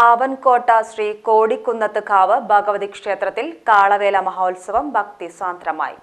ആവൻകോട്ട ശ്രീ കോടിക്കുന്നത്ത് കാവ് ഭഗവതി ക്ഷേത്രത്തിൽ കാളവേല മഹോത്സവം ഭക്തിസാന്ദ്രമായി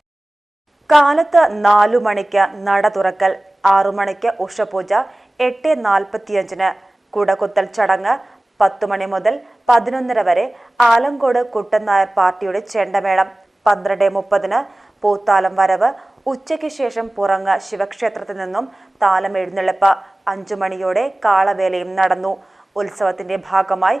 കാലത്ത് നാലു മണിക്ക് നട തുറക്കൽ ആറു മണിക്ക് ഉഷപൂജ എട്ട് നാൽപ്പത്തിയഞ്ചിന് കുടകുത്തൽ ചടങ്ങ് പത്തുമണി മുതൽ പതിനൊന്നര വരെ ആലങ്കോട് കുട്ടൻ പാർട്ടിയുടെ ചെണ്ടമേളം പന്ത്രണ്ട് മുപ്പതിന് പൂത്താലം വരവ് ഉച്ചയ്ക്ക് ശേഷം പുറങ്ങ് ശിവക്ഷേത്രത്തിൽ നിന്നും താലം എഴുന്നള്ളിപ്പ് അഞ്ചു മണിയോടെ കാളവേലയും നടന്നു. ഉത്സവത്തിന്റെ ഭാഗമായി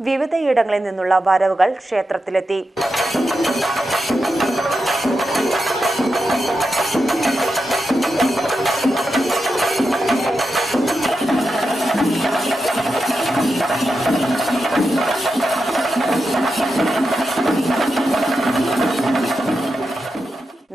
വിവിധയിടങ്ങളിൽ നിന്നുള്ള വരവുകൾ ക്ഷേത്രത്തിലെത്തി.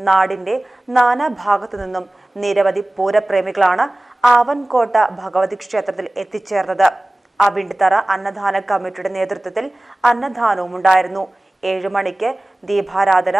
നാടിന്റെ നാനാഭാഗത്തു നിന്നും നിരവധി പൂരപ്രേമികളാണ് ആവൻകോട്ട ഭഗവതി ക്ഷേത്രത്തിൽ എത്തിച്ചേർന്നത്. അവിണ്ടിത്തറ അന്നദാന കമ്മിറ്റിയുടെ നേതൃത്വത്തിൽ അന്നദാനവും ഉണ്ടായിരുന്നു ഏഴു മണിക്ക് ദീപാരാധന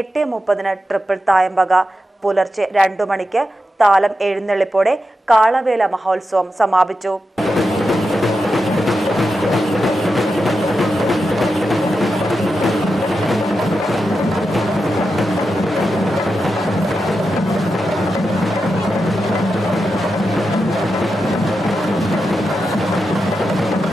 എട്ട് മുപ്പതിന് ട്രിപ്പിൾ തായമ്പക പുലർച്ചെ രണ്ടു മണിക്ക് താലം എഴുന്നള്ളിപ്പോടെ കാളവേല മഹോത്സവം സമാപിച്ചു.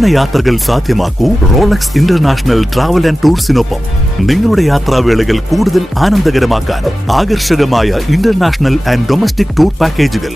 യാത്രകൾ സാധ്യമാക്കൂ റോളക്സ് ഇന്റർനാഷണൽ ട്രാവൽ ആൻഡ് ടൂർസിനൊപ്പം. നിങ്ങളുടെ യാത്രാവേളകൾ കൂടുതൽ ആനന്ദകരമാക്കാൻ ആകർഷകമായ ഇന്റർനാഷണൽ ആൻഡ് ഡൊമസ്റ്റിക് ടൂർ പാക്കേജുകൾ.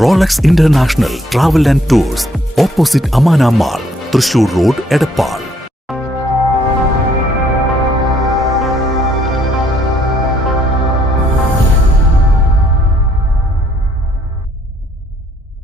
Rolex international travel and tours opposite Amana mall Thrissur road Edappal.